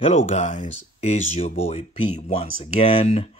Hello guys, it's your boy P once again.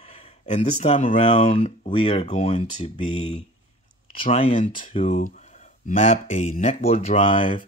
And this time around, we are going to be trying to map a network drive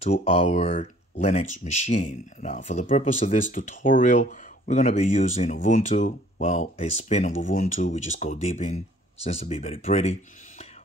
to our Linux machine. Now, for the purpose of this tutorial, we're going to be using Ubuntu, well, a spin of Ubuntu, which is called Deepin, seems to be very pretty.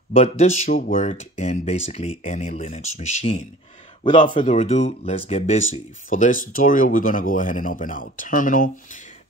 But this should work in basically any Linux machine. Without further ado, let's get busy. For this tutorial, we're going to go ahead and open our terminal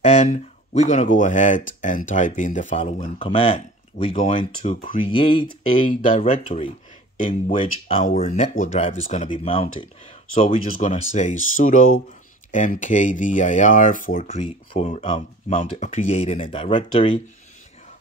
and we're going to go ahead and type in the following command. We're going to create a directory in which our network drive is going to be mounted. So we're just going to say sudo mkdir for cre for um, mount creating a directory.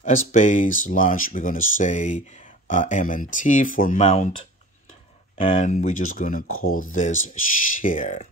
A space launch. We're going to say uh, mnt for mount and we're just gonna call this share.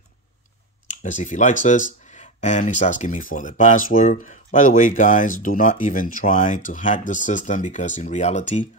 Let's see if he likes us. And he's asking me for the password. By the way, guys, do not even try to hack the system because in reality,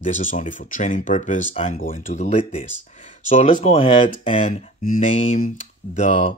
this is only for training purpose. I'm going to delete this. So let's go ahead and name the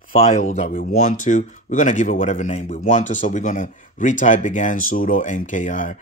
file that we want to. We're going to give it whatever name we want to. So we're going to retype again sudo mkr,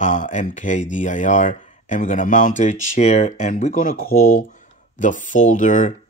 uh, mkdir and we're going to mount a chair and we're going to call the folder,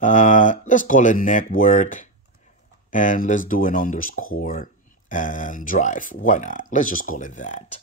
uh, let's call it network, and let's do an underscore and drive. Why not? Let's just call it that.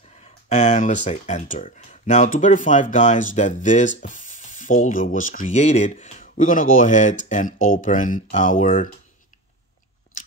And let's say enter. Now, to verify, guys, that this folder was created, we're going to go ahead and open our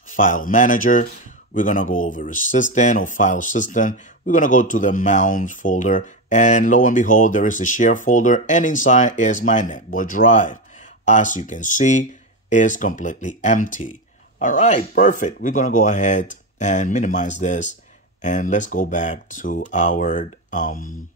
file manager. We're going to go over system or file system. We're going to go to the mount folder and lo and behold, there is a share folder and inside is my network drive. As you can see, it's completely empty. All right, perfect. We're going to go ahead and minimize this and let's go back to our um,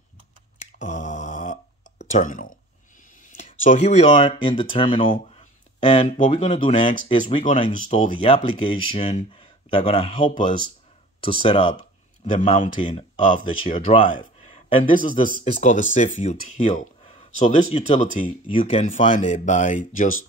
uh, terminal. So here we are in the terminal. And what we're going to do next is we're going to install the application that's going to help us to set up the mounting of the share drive. And this is this, it's called the CIFS Util. So this utility, you can find it by just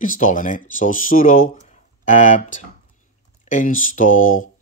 installing it. So sudo apt install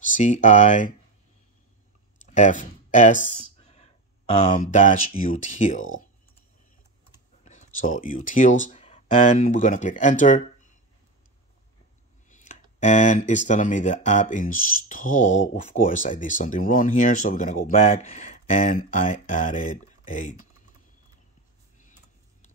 cifs um, dash util. So utils, and we're gonna click enter and it's telling me the app install. Of course, I did something wrong here, so we're gonna go back and I added a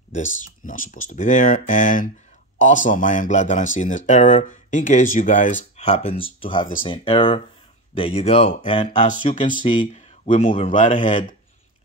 this not supposed to be there and awesome. I am glad that I'm seeing this error. In case you guys happens to have the same error, there you go. And as you can see, we're moving right ahead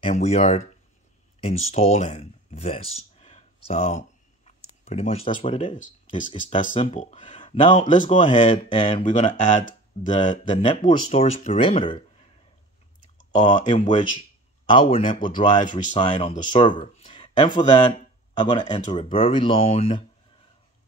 and we are installing this. So pretty much that's what it is. It's, it's that simple. Now let's go ahead and we're going to add the, the network storage perimeter uh, in which our network drives reside on the server. And for that, I'm going to enter a very long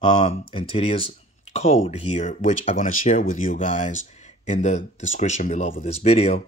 um, and tedious code here, which I'm going to share with you guys in the description below for this video.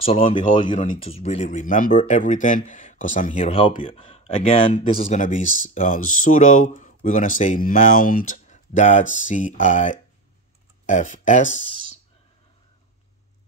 So lo and behold, you don't need to really remember everything because I'm here to help you. Again, this is going to be uh, sudo. We're going to say mount dot CIFS.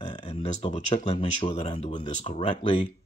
And let's double check. Let me make sure that I'm doing this correctly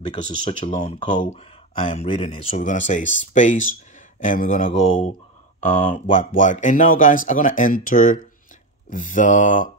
because it's such a long code. I am reading it. So we're going to say space and we're going to go uh, whack whack. And now, guys, I'm going to enter the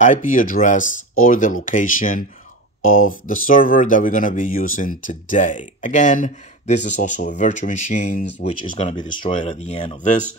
IP address or the location of the server that we're going to be using today. Again, this is also a virtual machine, which is going to be destroyed at the end of this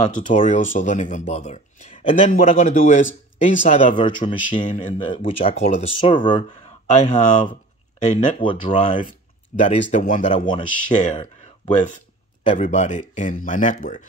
uh, tutorial, so don't even bother. And then what I'm going to do is inside that virtual machine, in the, which I call it the server, I have a network drive that is the one that I want to share with everybody in my network,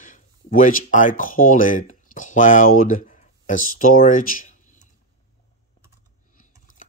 which I call it cloud storage.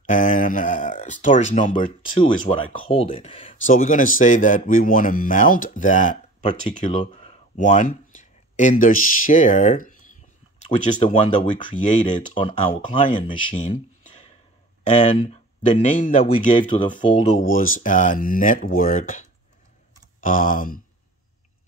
And uh, storage number two is what I called it. So we're going to say that we want to mount that particular one in the share, which is the one that we created on our client machine. And the name that we gave to the folder was uh, network um,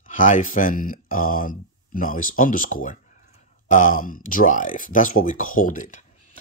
hyphen uh, no, it's underscore um, drive. That's what we called it.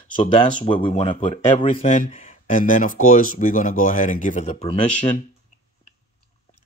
So that's where we want to put everything. And then, of course, we're going to go ahead and give it the permission.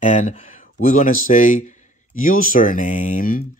And we're going to say username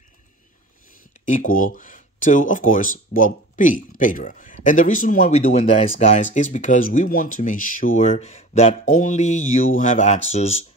equal to, of course, well, P, Pedro. And the reason why we're doing this, guys, is because we want to make sure that only you have access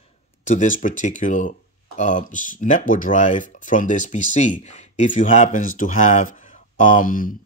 to this particular uh, network drive from this PC. If you happens to have um,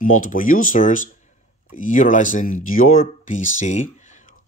multiple users utilizing your PC,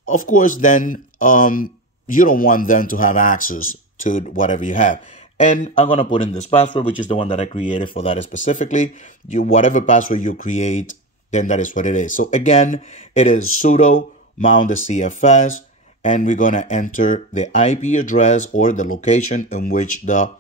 of course, then um, you don't want them to have access to whatever you have. And I'm going to put in this password, which is the one that I created for that specifically. You, whatever password you create, then that is what it is. So again, it is sudo mount the CFS, and we're going to enter the IP address or the location in which the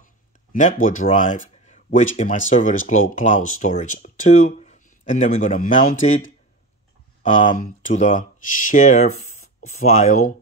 network drive, which in my server is called cloud storage 2. And then we're going to mount it um, to the share file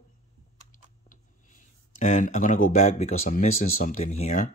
and I'm gonna go back because I'm missing something here.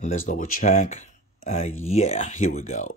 Let's double check. Uh, yeah, here we go.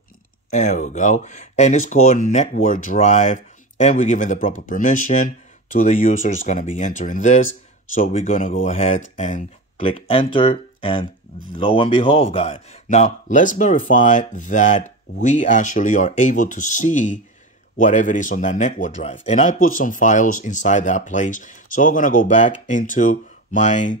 There we go. And it's called network drive. And we're giving the proper permission to the user is gonna be entering this. So we're gonna go ahead and click enter and lo and behold, guys. Now let's verify that we actually are able to see whatever it is on that network drive. And I put some files inside that place. So I'm gonna go back into my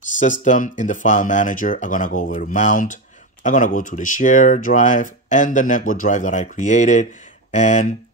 system in the file manager. I'm going to go over to mount. I'm going to go to the share drive and the network drive that I created. And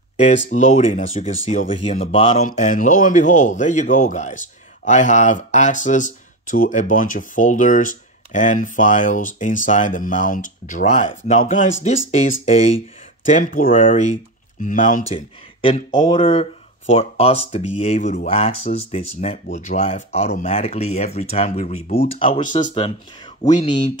it's loading, as you can see over here in the bottom. And lo and behold, there you go, guys. I have access to a bunch of folders and files inside the mount drive. Now, guys, this is a temporary mounting. In order for us to be able to access this network drive automatically every time we reboot our system, we need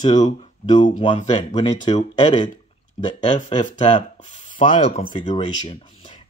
to do one thing. We need to edit the fstab file configuration.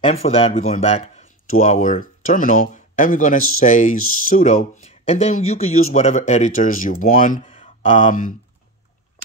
And for that, we're going back to our terminal and we're going to say sudo. And then you can use whatever editors you want. Um,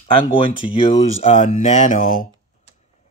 I'm going to use uh, Nano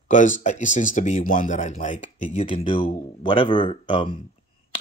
because it seems to be one that I like. You can do whatever um,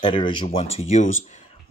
editors you want to use.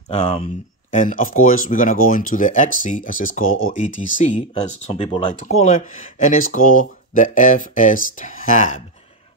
Um, and of course, we're going to go into the XC, as it's called, or ETC, as some people like to call it. And it's called the FS tab.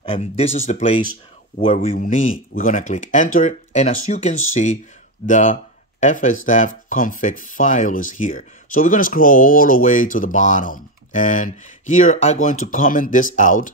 And this is the place where we need. We're going to click enter. And as you can see, the FS tab config file is here. So we're going to scroll all the way to the bottom. And here I'm going to comment this out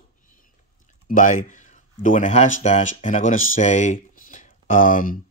by doing a hashtag and I'm going to say um,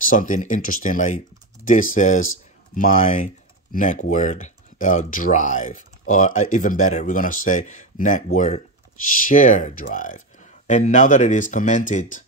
something interesting like this is my network uh, drive or uh, even better we're going to say network share drive. And now that it is commented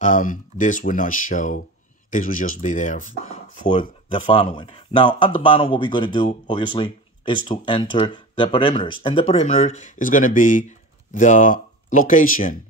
um, this will not show this will just be there for the following. Now at the bottom what we're going to do obviously is to enter the parameters and the parameter is going to be the location.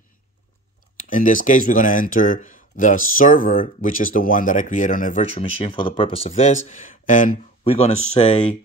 In this case, we're going to enter the server, which is the one that I created on a virtual machine for the purpose of this. And we're going to say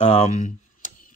um,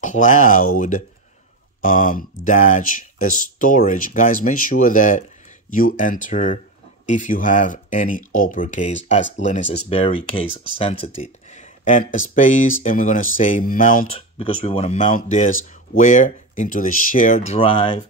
cloud um, dash storage. Guys, make sure that you enter if you have any uppercase as Linux is very case sensitive. And a space, and we're going to say mount because we want to mount this where into the shared drive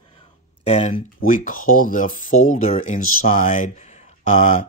and we call the folder inside uh.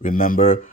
Remember,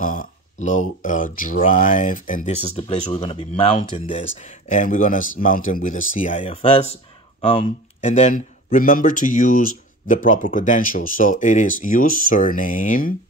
uh, low uh, drive, and this is the place where we're going to be mounting this, and we're going to mount it with a CIFS. Um, and then remember to use the proper credentials. So it is username,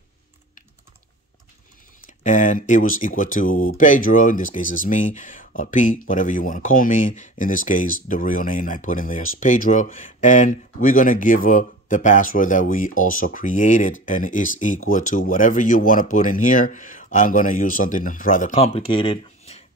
and it was equal to Pedro. In this case, it's me uh, Pete, whatever you want to call me. In this case, the real name I put in there is Pedro. And we're going to give the password that we also created and is equal to whatever you want to put in here. I'm going to use something rather complicated.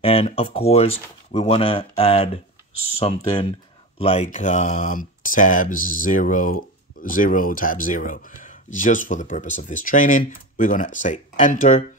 And of course, we want to add something like um, tab zero, zero, tab zero. Just for the purpose of this training, we're going to say enter.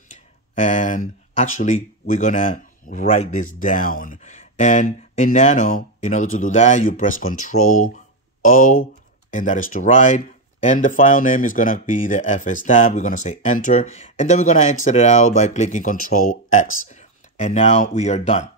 And actually, we're going to write this down. And in Nano, in order to do that, you press Control O, and that is to write. And the file name is going to be the FS tab. We're going to say enter. And then we're going to exit it out by clicking Control X. And now we are done.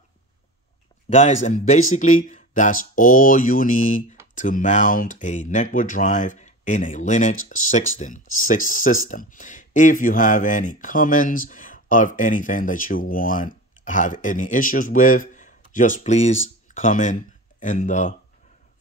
Guys, and basically, that's all you need to mount a network drive in a Linux 16 system. If you have any comments of anything that you want, have any issues with, just please comment in the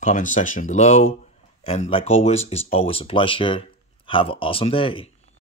comment section below. And like always, it's always a pleasure. Have an awesome day.